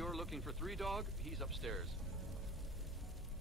you're looking for Three Dog, he's upstairs.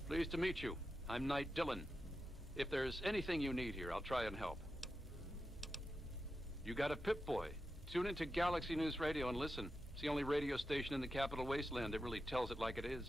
Pleased to meet you. I'm Knight Dillon. If there's anything you need here, I'll try and help. You got a Pip-Boy. Tune into Galaxy News Radio and listen. It's the only radio station in the capital wasteland that really tells it like it is.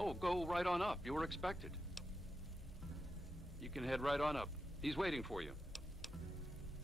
Oh, go right on up. You were expected. You can head right on up. He's waiting for you.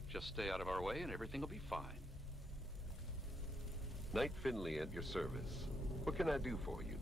Just stay out of our way and everything will be fine. Knight Finley at your service. What can I do for you?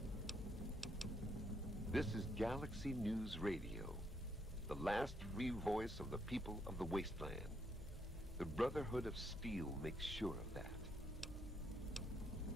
This is Galaxy News Radio, the last free voice of the people of the wasteland. The Brotherhood of Steel makes sure of that.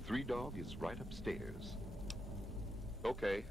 Three Dog is right upstairs. Okay.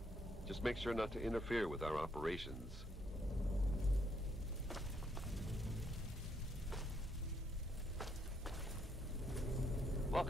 Just make sure not to interfere with our operations.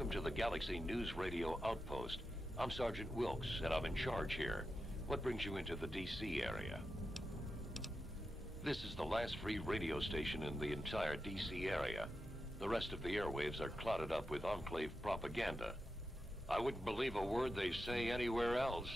Welcome to the Galaxy News Radio Outpost. I'm Sergeant Wilkes, and I'm in charge here. What brings you into the D.C. area? This is the last free radio station in the entire D.C. area. The rest of the airwaves are clouded up with Enclave propaganda. I wouldn't believe a word they say anywhere else.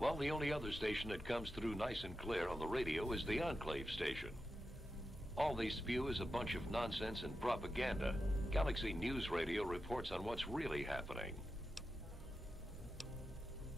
Well, the only other station that comes through nice and clear on the radio is the Enclave station. All they spew is a bunch of nonsense and propaganda. Galaxy News Radio reports on what's really happening.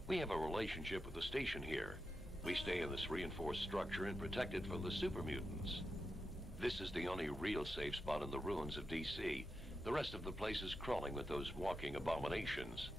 We have a relationship with the station here. We stay in this reinforced structure and protect it from the super mutants. This is the only real safe spot in the ruins of D.C. The rest of the place is crawling with those walking abominations.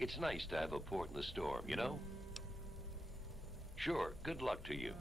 It's nice to have a port in the storm, you know? Sure, good luck to you.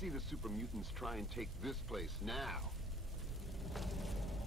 See the super mutants try and take this place now.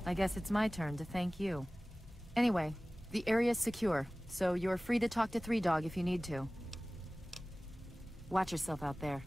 I guess it's my turn to thank you. Anyway, the area's secure, so you're free to talk to Three Dog if you need to. Watch yourself out there.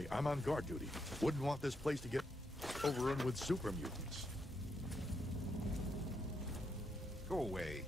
Sorry, I'm on guard duty. Wouldn't want this place to get overrun with super mutants. Go away.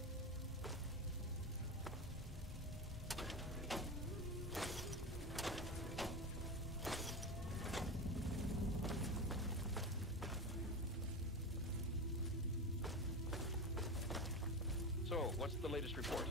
So, what's the latest report?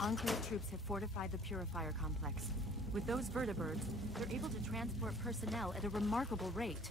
Enclave troops have fortified the Purifier Complex. With those vertibirds, they're able to transport personnel at a remarkable rate.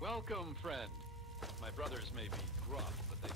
Welcome, friend. My brothers may be gruff, but they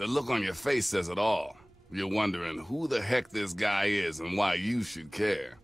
The look on your face says it all. You're wondering who the heck this guy is and why you should care.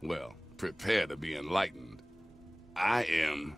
Well, prepare to be enlightened. I am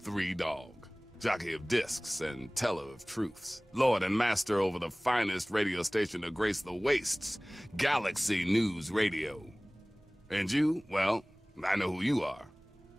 Three Dog, jockey of discs and teller of truths, lord and master over the finest radio station to grace the wastes, Galaxy News Radio. And you, well, I know who you are.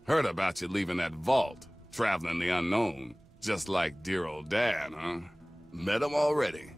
Heard about you leaving that vault, traveling the unknown, just like dear old dad, huh? Met him already.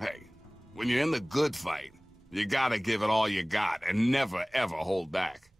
Hey, when you're in the good fight, you gotta give it all you got and never ever hold back.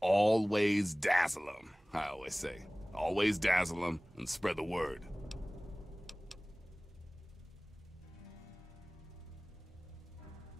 Always dazzle 'em, I always say. Always dazzle 'em and spread the word.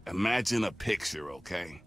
Imagine a picture, okay?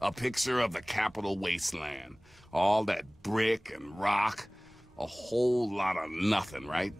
A picture of the capital wasteland. All that brick and rock. A whole lot of nothing, right?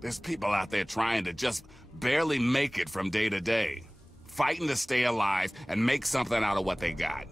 There's people out there trying to just barely make it from day to day. Fighting to stay alive and make something out of what they got.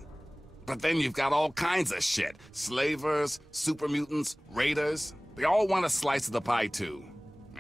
But then you've got all kinds of shit. Slavers, super mutants, raiders. They all want a slice of the pie too.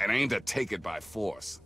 And aim to take it by force.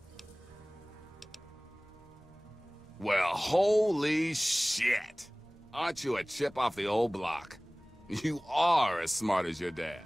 Well, holy shit. Aren't you a chip off the old block? You are as smart as your dad.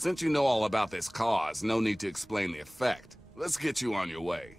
Since you know all about this cause, no need to explain the effect. Let's get you on your way.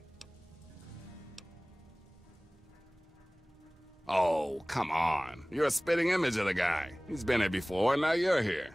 Oh, come on. You're a spitting image of the guy. He's been here before, and now you're here.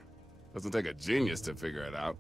Doesn't take a genius to figure it out.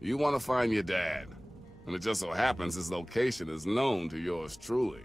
You want to find your dad, and it just so happens his location is known to yours truly.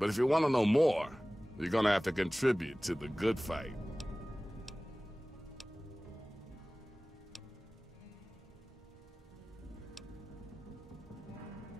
But if you want to know more, you're gonna have to contribute to the good fight.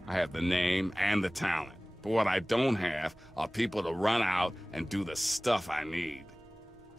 I have the name and the talent. But what I don't have are people to run out and do the stuff I need.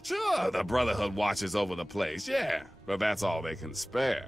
Sure, the Brotherhood watches over the place, yeah, but that's all they can spare.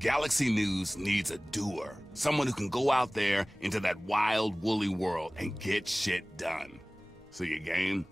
Galaxy News needs a doer. Someone who can go out there into that wild, woolly world and get shit done. See you game?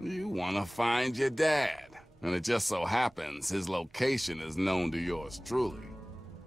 You want to find your dad. And it just so happens his location is known to yours truly.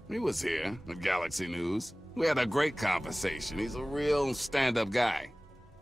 He was here at Galaxy News. We had a great conversation. He's a real stand-up guy.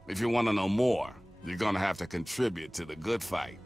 If you want to know more, you're gonna have to contribute to the good fight.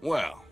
Well,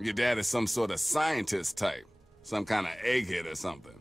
your dad is some sort of scientist type. Some kind of egghead or something.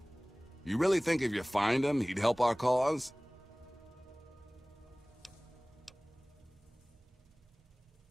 You really think if you find him, he'd help our cause?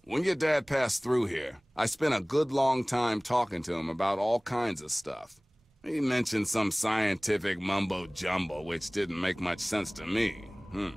When your dad passed through here, I spent a good long time talking to him about all kinds of stuff. He mentioned some scientific mumbo-jumbo, which didn't make much sense to me. Hmm.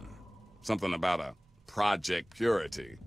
Something about a Project Purity.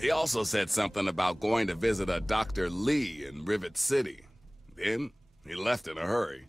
He also said something about going to visit a Dr. Lee in Rivet City. Then, he left in a hurry.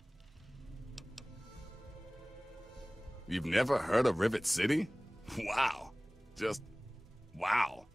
You've never heard of Rivet City? Wow. Just, wow.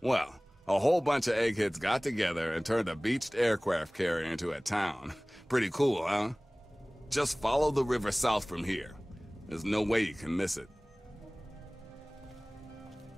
Well, a whole bunch of eggheads got together and turned a beached aircraft carrier into a town. Pretty cool, huh? Just follow the river south from here. There's no way you can miss it.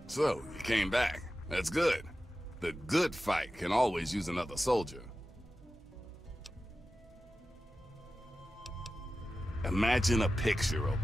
So, you came back. That's good. The good fight can always use another soldier. Imagine a picture of...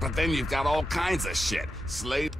But then you've got all kinds of shit. Slave...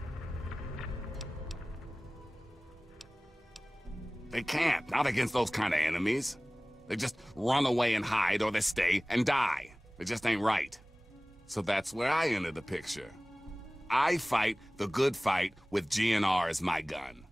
They can't. Not against those kind of enemies. They just run away and hide, or they stay and die. It just ain't right. So that's where I enter the picture. I fight the good fight with GNR as my gun.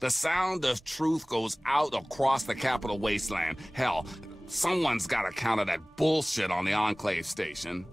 The sound of truth goes out across the capital wasteland. Hell, someone's gotta counter that bullshit on the Enclave station.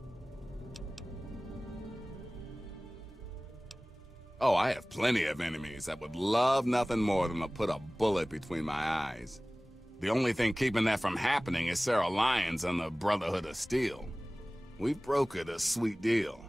Oh, I have plenty of enemies that would love nothing more than to put a bullet between my eyes. The only thing keeping that from happening is Sarah Lyons and the Brotherhood of Steel. We've brokered a sweet deal.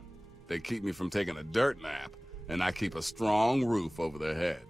They keep me from taking a dirt nap, and I keep a strong roof over their head.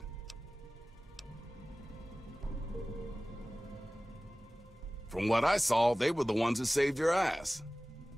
From what I saw, they were the ones who saved your ass.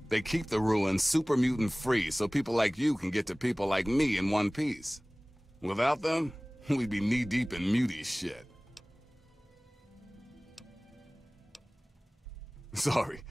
They keep the ruins super mutant free so people like you can get to people like me in one piece. Without them, we'd be knee-deep in mutie shit. Sorry.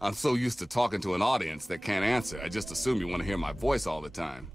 I'm so used to talking to an audience that can't answer, I just assume you want to hear my voice all the time.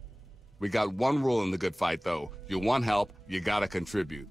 We got one rule in the good fight, though. You want help, you gotta contribute.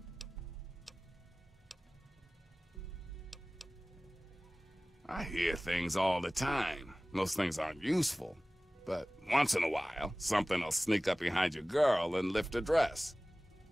I hear things all the time. Most things aren't useful. But once in a while, something will sneak up behind your girl and lift her dress.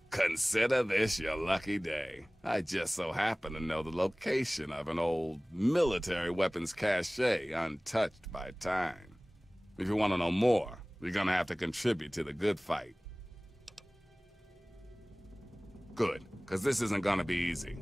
Consider this your lucky day. I just so happen to know the location of an old military weapons cache untouched by time. If you want to know more, you're gonna have to contribute to the good fight. Good, because this isn't gonna be easy.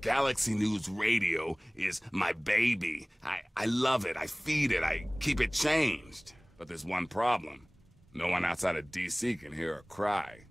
Galaxy News Radio is my baby. I, I love it, I feed it, I keep it changed. But there's one problem. No one outside of DC can hear a cry.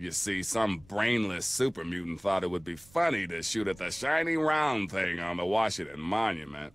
You see, some brainless super mutant thought it would be funny to shoot at the shiny round thing on the Washington Monument.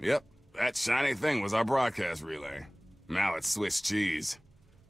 Yep, that shiny thing was our broadcast relay. Now it's Swiss cheese.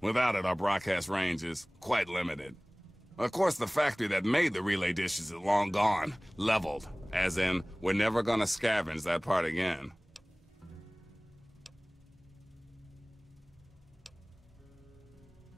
Without it, our broadcast range is quite limited. Of course, the factory that made the relay dishes is long gone, leveled. As in, we're never gonna scavenge that part again.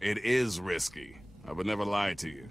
It is risky. I would never lie to you.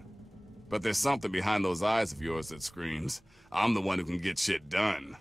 But there's something behind those eyes of yours that screams, I'm the one who can get shit done.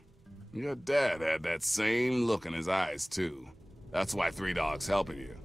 Your dad had that same look in his eyes, too. That's why Three Dog's helping you.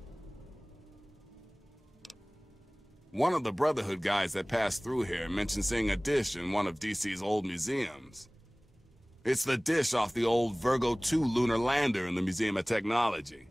One of the Brotherhood guys that passed through here mentioned seeing a dish in one of DC's old museums. It's the dish off the old Virgo 2 lunar lander in the Museum of Technology.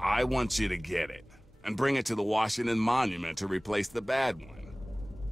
I want you to get it and bring it to the Washington Monument to replace the bad one.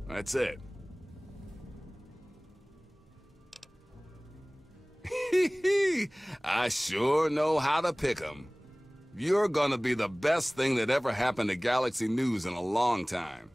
That's it. I sure know how to pick 'em. You're gonna be the best thing that ever happened to Galaxy News in a long time.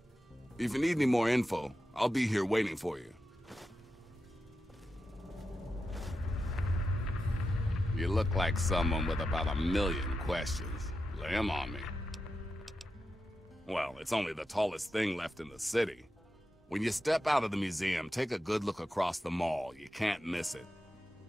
If you need any more info, I'll be here waiting for you. You look like someone with about a million questions. Lay 'em on me. Well, it's only the tallest thing left in the city. When you step out of the museum, take a good look across the mall. You can't miss it.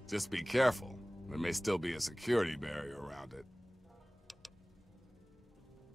Just be careful. There may still be a security barrier around it.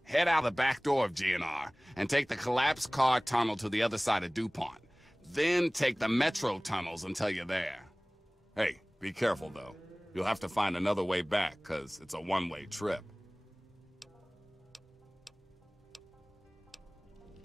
Head out the back door of GNR and take the collapsed car tunnel to the other side of DuPont. Then take the metro tunnels until you're there. Hey, be careful though. You'll have to find another way back, cause it's a one-way trip.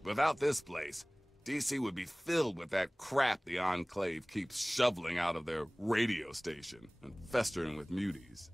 Without this place, DC would be filled with that crap the Enclave keeps shoveling out of their radio station and festering with muties.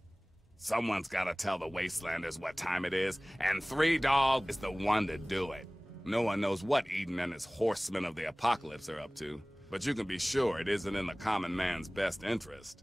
Someone's gotta tell the Wastelanders what time it is, and Three Dog is the one to do it. No one knows what Eden and his horsemen of the apocalypse are up to, but you can be sure it isn't in the common man's best interest.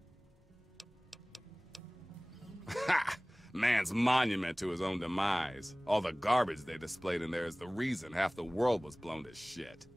Ha! Man's monument to his own demise. All the garbage they displayed in there is the reason half the world was blown to shit.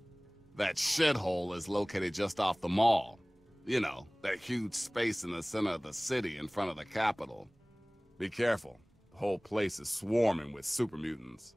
That shithole is located just off the mall. You know, that huge space in the center of the city in front of the Capitol. Be careful. The whole place is swarming with super mutants.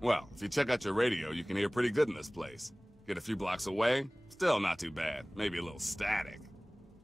Well, if you check out your radio, you can hear pretty good in this place. Get a few blocks away, still not too bad. Maybe a little static.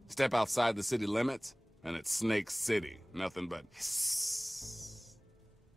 Step outside the city limits, and it's Snake City. Nothing but hiss.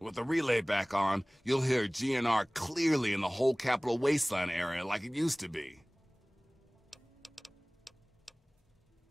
With the relay back on, you'll hear GNR clearly in the whole Capital Wasteland area like it used to be.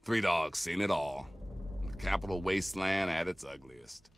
Three Dogs seen it all. The Capital Wasteland at its ugliest.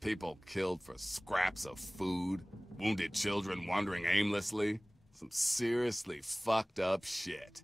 People killed for scraps of food, wounded children wandering aimlessly. Some seriously fucked up shit.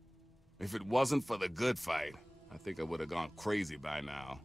If it wasn't for the good fight, I think I would have gone crazy by now.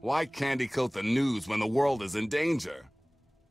Why candy coat the news when the world is in danger?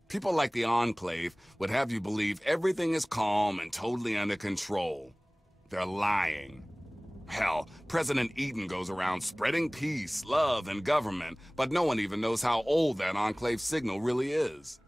People like the Enclave would have you believe everything is calm and totally under control. They're lying. Hell, President Eden goes around spreading peace, love, and government, but no one even knows how old that Enclave signal really is.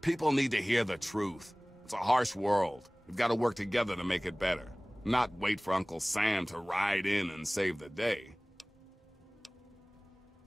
People need to hear the truth. It's a harsh world. We've got to work together to make it better. Not wait for Uncle Sam to ride in and save the day.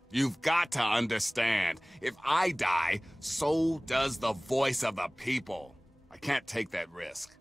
You've got to understand, if I die, so does the voice of the people. I can't take that risk.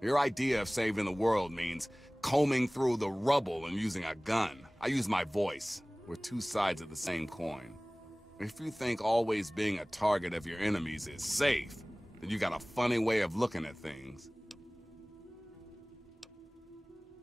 Your idea of saving the world means combing through the rubble and using a gun. I use my voice. We're two sides of the same coin. If you think always being a target of your enemies is safe, then you got a funny way of looking at things.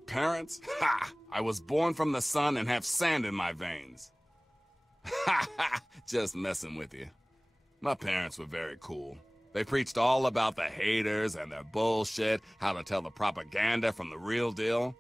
Parents? Ha! I was born from the sun and have sand in my veins. Ha ha! Just messing with you. My parents were very cool. They preached all about the haters and their bullshit, how to tell the propaganda from the real deal.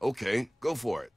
Okay, go for it.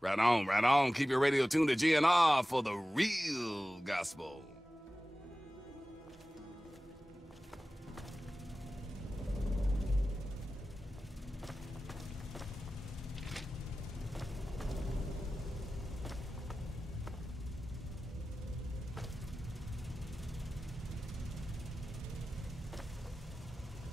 Right on, right on. Keep your radio tuned to GNR for the real gospel.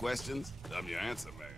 Questions? I'm your answer man.